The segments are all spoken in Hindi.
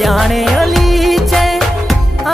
ॼाणे अली चए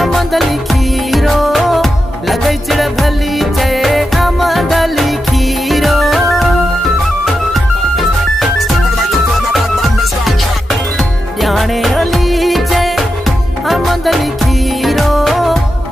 अमदली खीरो लॻई चिड़ भली चए अमदली खीरो ॼाणे अली चए अमदली खीरो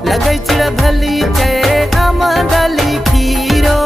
लॻई चिड़ भली चए अमदली खीरो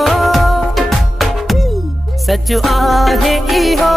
सच आहे इहो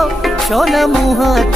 छो न मुंहं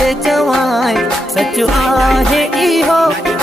सच आहे इहो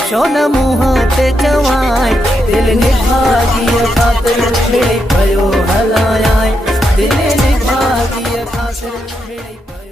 छो न मुंहं ते चवाए। दिलि निभागीअ ख़ातिर मिली पियो हलायाए दिलि निभागीअ ख़ातिर मिली